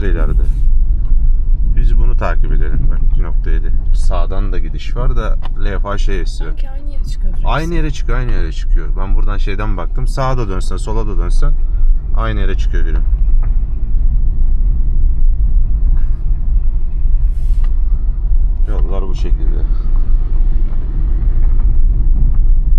kilometre ileride. Biz bunu takip edelim. Bak 2.7. Sağdan da gidiş var da levha şey istiyor. Sanki aynı yere çıkıyor. Aynı yere çıkıyor, aynı yere çıkıyor. Ben buradan şeyden baktım. Sağa da dönsen, sola da dönsen aynı yere çıkıyor gülüm. Yollar bu şekilde.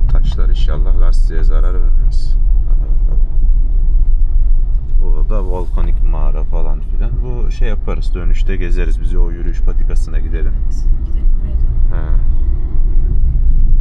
Bu taşlar inşallah lastiğe zarar vermez. Hadi bakalım. Bu da volkanik mağara falan filan. Bu şey yaparız, dönüşte gezeriz. Bizi o yürüyüş patikasına gidelim. Gidelim buraya. He.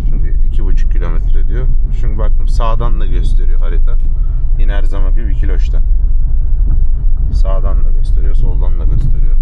Çünkü iki buçuk kilometre diyor. Çünkü baktım sağdan da gösteriyor harita. Yine her zaman gibi kiloşta. Sağdan da gösteriyor, soldan da gösteriyor.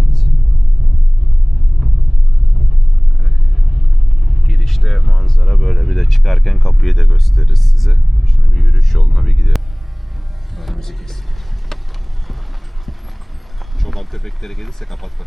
Evet. Girişte manzara böyle. Bir de çıkarken kapıyı da gösteririz size. Şimdi bir yürüyüş yoluna bir gidelim. Önümüzü kes. Çoban köpekleri gelirse kapat bak.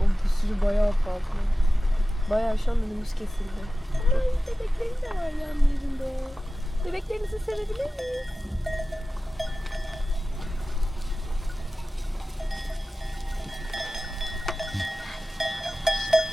O bir sürü bayağı fazla. Bayağı şu an önümüz kesildi. Ay bebeklerim de var yanlarında. Bebeklerinizi sevebilir miyiz?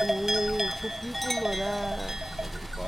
Oo, çok büyük bunlar ha.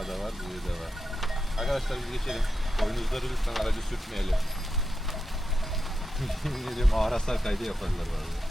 Da var, büyüğü de var. Arkadaşlar biz geçelim. Boynuzları lütfen aracı sürtmeyelim. diyeyim ağır hasar kaydı yaparlar bazen.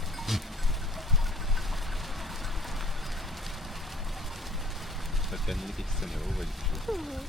Kendini sanıyor babacık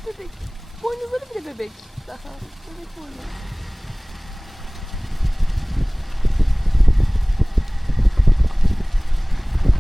bebek. Boynuzları bile bebek. Daha bebek boynu.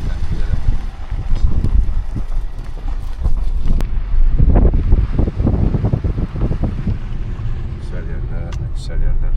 Ben güzel Güzel yerler, ne güzel yerler.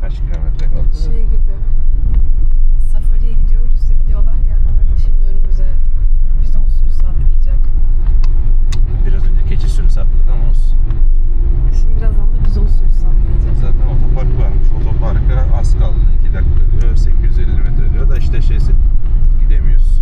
Kaç kilometre kaldı? Şey gibi. Safari'ye gidiyoruz ya gidiyorlar ya. Şimdi önümüze bizon sürüsü atlayacak. Biraz önce keçi sürüsü atladık ama olsun. Şimdi birazdan da bizon sürüsü atlayacak. Zaten otopark varmış. Otoparka az kaldı. 2 dakika diyor. 850 metre diyor da işte şeysi gidemiyoruz.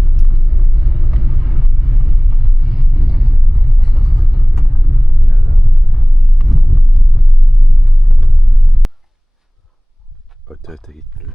Öte öte gittiler.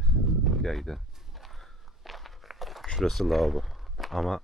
Gel gidelim. Şurası lavabo. Ama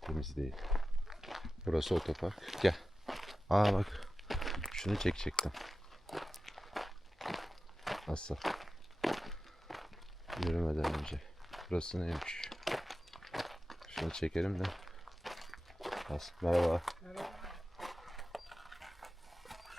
temiz değil. Burası otopark. Gel. Aa bak. Şunu çekecektim. Nasıl? Yürümeden önce. Burası neymiş? Şunu çekelim de. Nasıl? Merhaba.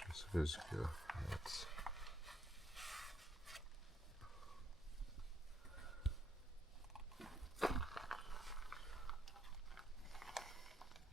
Şurası gözüküyor. Evet.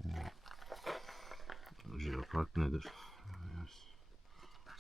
Hmm. Nedir?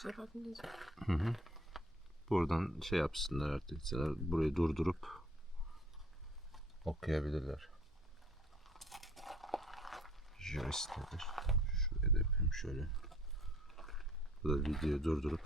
Şey farkındayız. Hı hı. Buradan şey yapsınlar artık. Burayı durdurup okuyabilirler. Jurist nedir? Şuraya da yapayım şöyle. Bu da videoyu durdurup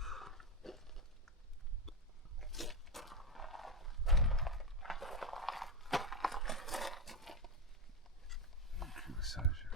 Mesaj.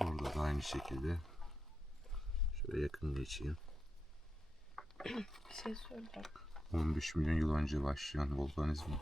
Burada da aynı şekilde şöyle yakın geçeyim. Bir şey bak. 15 milyon yıl önce başlayan volkanizma.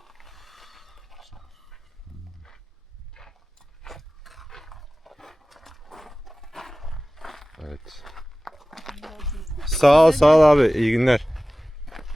Evet. Sağ ol, sağ ol abi. İyi günler.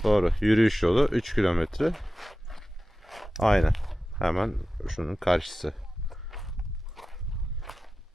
Doğru. Yürüyüş yolu 3 kilometre. Aynen. Hemen şunun karşısı.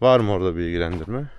Var mı orada bilgilendirme?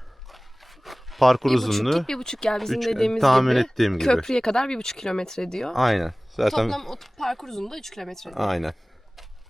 Parkur Bir buçuk uzunluğu. git bir buçuk gel bizim üç- dediğimiz tahmin gibi. ettiğim gibi. Köprüye kadar bir buçuk kilometre diyor. Aynen. Zaten Toplam o parkur uzunluğu 3 kilometre diyor. aynen.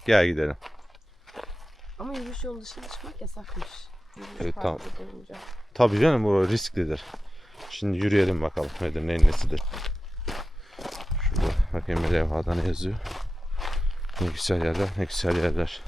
Gel gidelim. Ama yürüyüş yolu dışına çıkmak yasakmış. Yürüyüş Evet, tamam. olunca. Tabii canım bu risklidir. Şimdi yürüyelim bakalım nedir neyin nesidir. Şurada bakayım bir levhada ne yazıyor. Ne güzel yerler ne güzel yerler.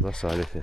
Burada Salihi.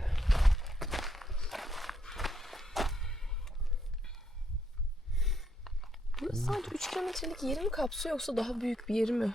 Burası sadece 3 kilometrelik yeri mi kapsıyor yoksa daha büyük bir yeri mi?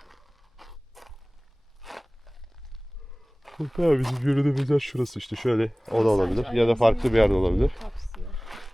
Ha, bizim yürüdüğümüz yer şurası işte şöyle. O da olabilir ya da farklı bir yerde olabilir. Kapsıyor.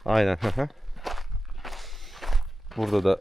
Aynen. Burada da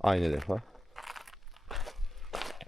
aynı defa.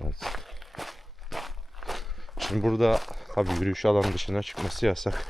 Evet. Şimdi burada tabii yürüyüş alanı dışına çıkması yasak.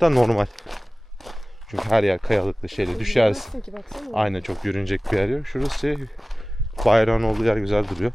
Da normal. Çünkü her yer kayalıklı şeyle düşersin. Ki. Aynen çok yürünecek bir yer yok. Şurası bayrağın olduğu yer güzel duruyor.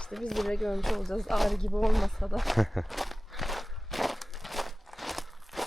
İşte biz de görmüş olacağız ağrı gibi olmasa da.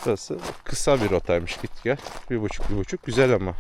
Burası kısa bir rotaymış git gel. Bir buçuk bir buçuk güzel ama.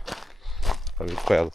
Tabii kayalık.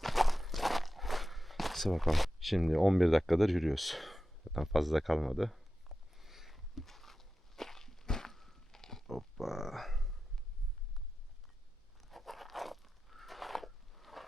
Neyse bakalım. Şimdi 11 dakikadır yürüyoruz. Zaten fazla kalmadı. Hoppa.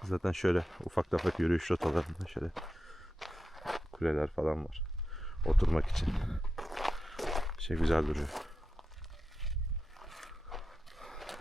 Zaten şöyle ufak tefek yürüyüş rotalarında şöyle kuleler falan var. Oturmak için. Şey güzel duruyor.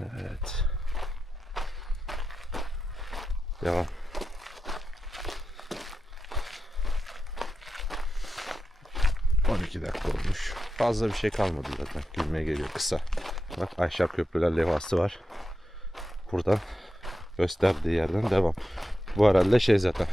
Evet. Devam. ...12 dakika olmuş. Fazla bir şey kalmadı zaten. Gülmeye geliyor kısa. Bak Ayşap Köprüler levhası var. Buradan gösterdiği yerden devam. Bu herhalde şey zaten.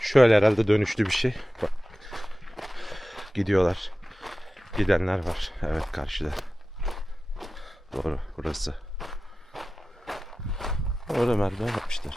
Şöyle herhalde dönüşlü bir şey. Bak. Gidiyorlar. Gidenler var. Evet karşıda. Doğru burası. Orada merdiven yapmışlar.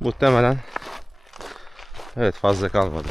Muhtemelen Evet fazla kalmadı.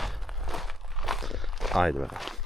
Haydi bakalım.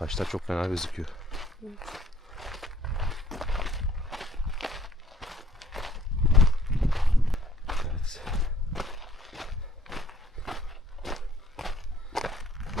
Taşlar çok fena gözüküyor. Evet.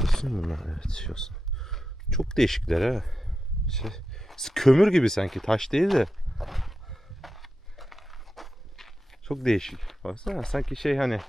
Yosun bunlar evet yosun. Çok değişikler ha. Şey, kömür gibi sanki taş değil de. Çok değişik. Baksana sanki şey hani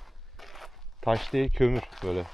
taş değil kömür böyle.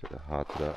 Şöyle hatıra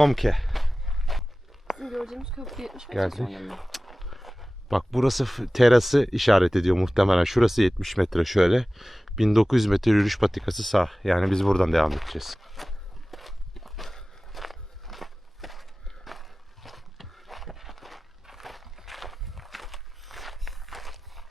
Devam ki. Bizim gördüğümüz köprü 70 metre Geldik. sonra mı? Bak burası f- terası işaret ediyor muhtemelen. Şurası 70 metre şöyle. 1900 metre yürüyüş patikası sağ. Yani biz buradan devam edeceğiz.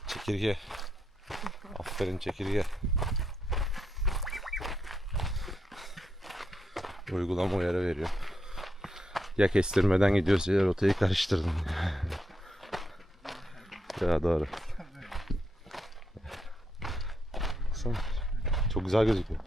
Çekirge. Aferin çekirge. Uygulama uyarı veriyor. Ya kestirmeden gidiyoruz ya rotayı karıştırdın. Ya doğru. Çok güzel gözüküyor.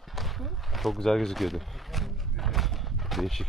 Çok güzel gözüküyordu. Değişik.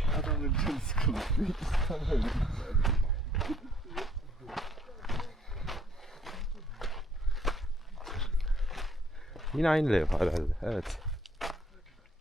Yine aynı levha herhalde. Evet.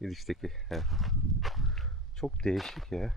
Girişteki. Evet. Çok değişik ya.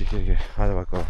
Çekirge. Hadi bakalım.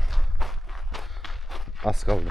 Az kaldı.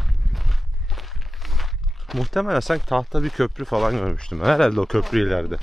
Muhtemelen sanki tahta bir köprü falan görmüştüm. Herhalde o köprü ileride.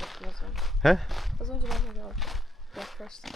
He? Az önce ben de. Yaklaştım.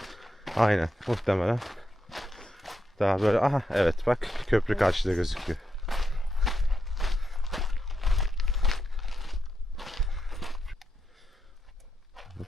Aynen muhtemelen. Daha böyle aha evet bak köprü karşıda gözüküyor. Hop.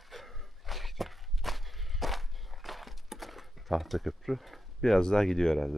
Tahta köprü. Biraz daha gidiyor herhalde.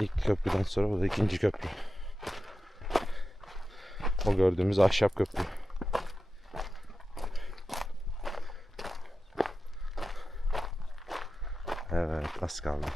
İlk köprüden sonra bu da ikinci köprü. O gördüğümüz ahşap köprü. az kaldı.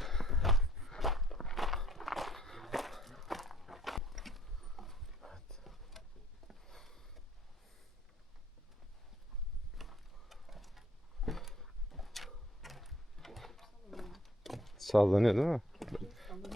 Sallanıyor değil mi?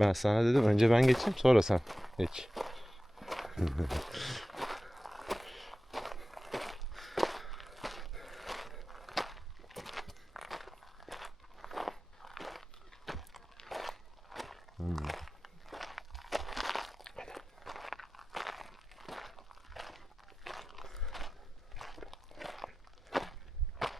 Ben sana dedim önce ben geçeyim sonra sen geç.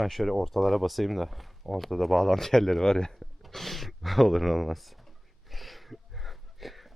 Ben şöyle ortalara basayım da ortada bağlantı yerleri var ya. Olur olmaz.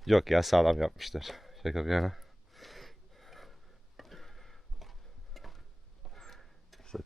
Yok ya sağlam yapmışlar. Şaka bir yana.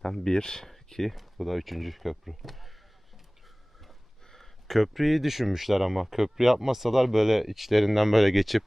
Zaten bir, iki, bu da üçüncü köprü. Köprüyü düşünmüşler ama köprü yapmasalar böyle içlerinden böyle geçip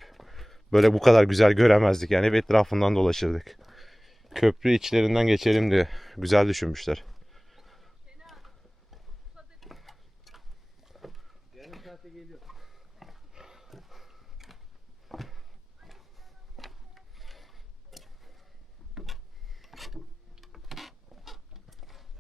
böyle bu kadar güzel göremezdik. Yani hep etrafından dolaşırdık. Köprü içlerinden geçelim diye güzel düşünmüşler.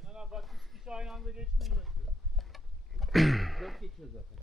Hemen bak üç kişi aynı anda geçmeyin yazıyor. Geçiyor zaten.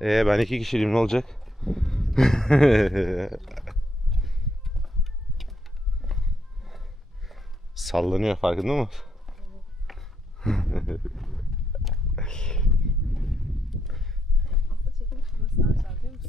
Ee ben iki kişiyim ne olacak? Sallanıyor farkında mı?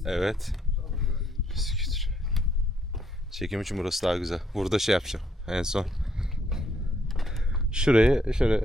Evet. Bisiklet. Çekim için burası daha güzel. Burada şey yapacağım en son. Şurayı şöyle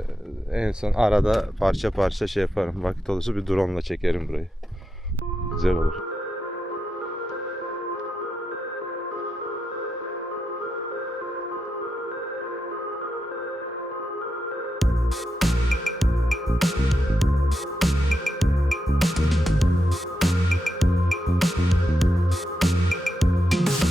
en son arada parça parça şey yaparım. Vakit olursa bir drone ile çekerim burayı. Güzel olur.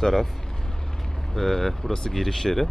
Karşı taraf. Ee, burası giriş yeri.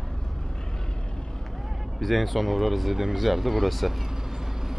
Biz en son uğrarız dediğimiz yerde burası.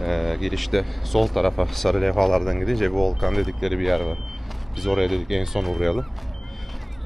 Ee, girişte sol tarafa sarı levhalardan gidince bir volkan dedikleri bir yer var. Biz oraya dedik en son uğrayalım.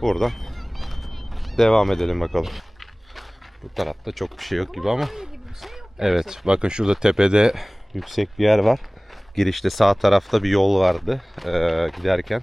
Buradan devam edelim bakalım. Bu tarafta çok bir şey yok gibi ama. Şey Evet bakın şurada tepede yüksek bir yer var. Girişte sağ tarafta bir yol vardı ee, giderken.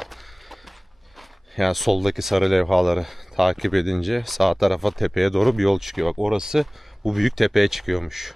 Yani soldaki sarı levhaları takip edince sağ tarafa tepeye doğru bir yol çıkıyor. Bak orası bu büyük tepeye çıkıyormuş.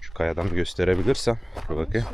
Şu kayadan gösterebilirsem. Dur bakayım.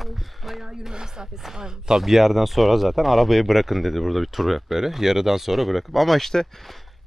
Bayağı yürüme mesafesi varmış. Tabi bir yerden sonra zaten arabayı bırakın dedi burada bir tur rehberi. Yarıdan sonra bırakıp ama işte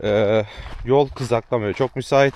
e, yol kızaklamıyor. Çok müsait.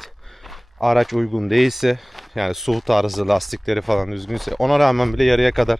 Araç uygun değilse yani su tarzı lastikleri falan düzgünse ona rağmen bile yarıya kadar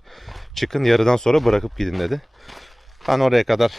çıkın yarıdan sonra bırakıp gidin dedi. Ben oraya kadar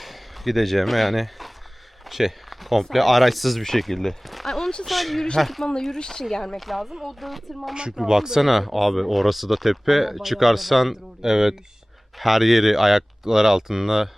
gideceğime yani şey komple araçsız bir şekilde. Ay, onun için sadece yürüyüş ekipmanla yürüyüş için gelmek lazım. O dağı tırmanmak Çünkü lazım. baksana böyle abi orası da Ama tepe bayağı çıkarsan evet yürüyüş. her yeri ayaklar altında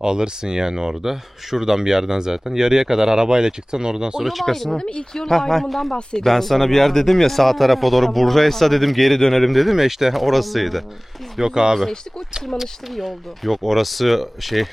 alırsın yani orada. Şuradan bir yerden zaten. Yarıya kadar arabayla çıksan oradan O sonra yol çıkarsın. ayrımı ama- değil mi? İlk yol Ha, ayrımından bahsediyorum. Ben sana bir yer tamam. dedim ya sağ tarafa doğru. tamam. Buraysa dedim geri dönelim dedim ya işte orasıydı. Tamam. Biz Yok abi. Seçtik o tırmanışlı bir yoldu. Yok orası şey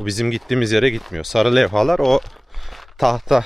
o bizim gittiğimiz yere gitmiyor. Sarı levhalar o tahta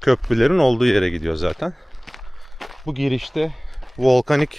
köprülerin olduğu yere gidiyor zaten. Bu girişte volkanik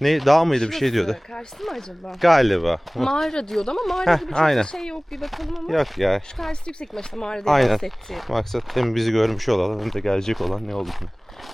ne dağ mıydı bir şey Şurası, diyordu. Karşısı mı acaba? Galiba. Mağara diyordu ama mağara Heh, gibi çok aynen. bir şey yok. Bir bakalım ama. Yok ya. Şu karşısı yüksek işte mağara diye Aynen. bahsetti. Maksat hem bizi görmüş olalım hem de gelecek olan ne olduğunu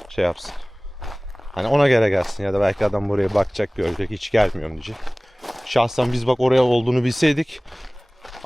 şey yapsın. Hani ona göre gelsin ya da belki adam buraya bakacak görecek hiç gelmiyorum diyecek. Şahsen biz bak oraya olduğunu bilseydik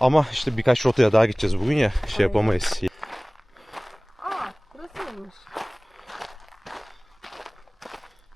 ama işte birkaç rotaya daha gideceğiz bugün ya şey Aynen. yapamayız. Aa burası mıymış?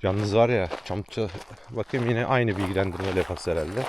Yalnız var ya çamça bakayım yine aynı bilgilendirme levhası herhalde.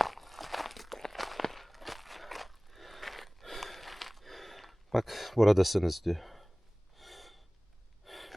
Bak buradasınız diyor.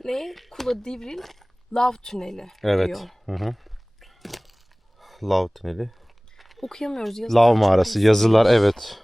Ne? Kula Divril Lav Tüneli Evet. diyor. Hı hı. Lav tüneli. Okuyamıyoruz. Lav mağarası yazılar evet.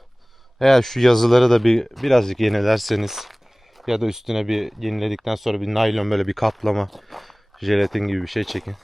Eğer şu yazıları da bir birazcık yenilerseniz ya da üstüne bir yeniledikten sonra bir naylon böyle bir kaplama jelatin gibi bir şey çekin.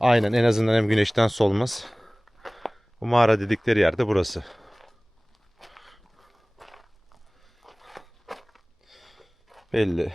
Aynen en azından hem güneşten solmaz. Bu mağara dedikleri yerde burası. Belli.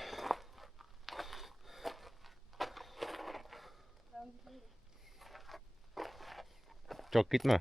Çok gitme.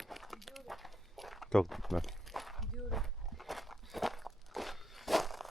Çok gitme.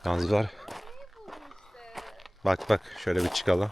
Var. Bak bak şöyle bir çıkalım.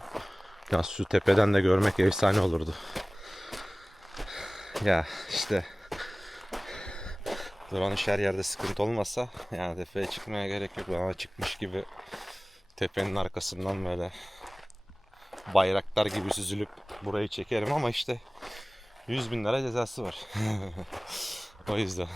Ya şu tepeden de görmek efsane olurdu. Ya işte Duran her yerde sıkıntı olmasa yani tepeye çıkmaya gerek yok. Bana çıkmış gibi tepenin arkasından böyle bayraklar gibi süzülüp burayı çekerim ama işte 100 bin lira cezası var. o yüzden.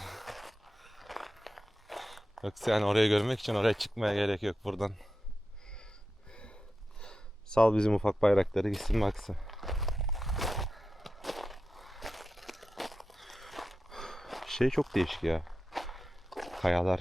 Yoksa yani orayı görmek için oraya çıkmaya gerek yok buradan. Sal bizim ufak bayrakları gitsin baksın. Şey çok değişik ya. Kayalar.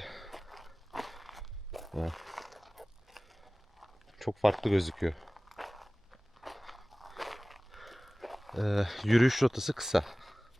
Ya. Çok farklı gözüküyor. Ee, yürüyüş rotası kısa.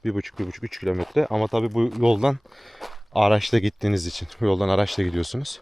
Bir buçuk, bir buçuk, üç kilometre. Ama tabii bu yoldan araçla gittiğiniz için. Yoldan araçla gidiyorsunuz.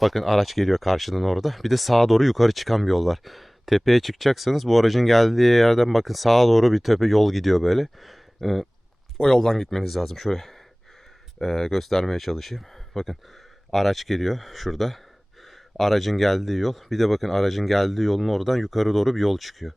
Bakın araç geliyor karşıdan orada. Bir de sağa doğru yukarı çıkan bir yol var. Tepeye çıkacaksanız bu aracın geldiği yerden bakın sağa doğru bir tepe yol gidiyor böyle. Ee, o yoldan gitmeniz lazım. Şöyle e, göstermeye çalışayım. Bakın araç geliyor şurada. Aracın geldiği yol. Bir de bakın aracın geldiği yolun oradan yukarı doğru bir yol çıkıyor.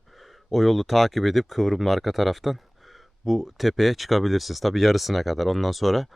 O yolu takip edip kıvrımlı arka taraftan bu tepeye çıkabilirsiniz. Tabi yarısına kadar. Ondan sonra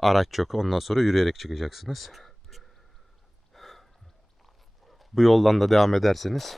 araç yok. Ondan sonra yürüyerek çıkacaksınız. Bu yoldan da devam ederseniz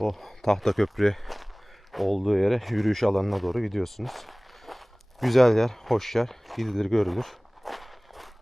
o tahta köprü olduğu yere yürüyüş alanına doğru gidiyorsunuz. Güzel yer, hoş yer, gidilir görülür.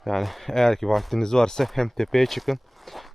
Yani eğer ki vaktiniz varsa hem tepeye çıkın,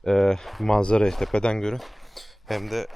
e, manzarayı tepeden görün. Hem de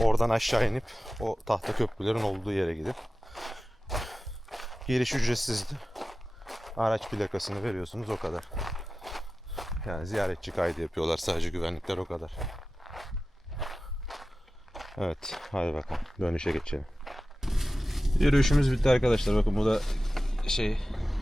oradan aşağı inip o tahta köprülerin olduğu yere gidin. Giriş ücretsizdi. Araç plakasını veriyorsunuz o kadar. Yani ziyaretçi kaydı yapıyorlar sadece güvenlikler o kadar. Evet hadi bakalım dönüşe geçelim. Yürüyüşümüz bitti arkadaşlar. Bakın bu da şey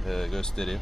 e, göstereyim.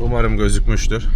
Umarım gözükmüştür.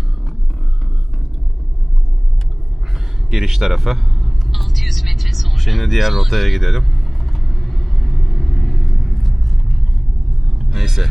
Giriş tarafı. 600 metre sonra. Şimdi diğer rotaya gidelim. Neyse.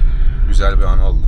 Güzel bir an oldu.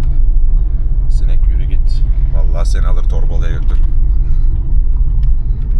Sinek yürü git. Vallahi seni alır torbalıya götür.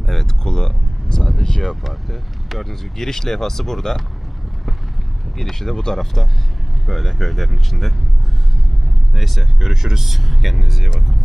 Evet kulu sadece Geoparkı. Gördüğünüz gibi giriş levhası burada. Girişi de bu tarafta. Böyle köylerin içinde. Neyse görüşürüz. Kendinize iyi bakın.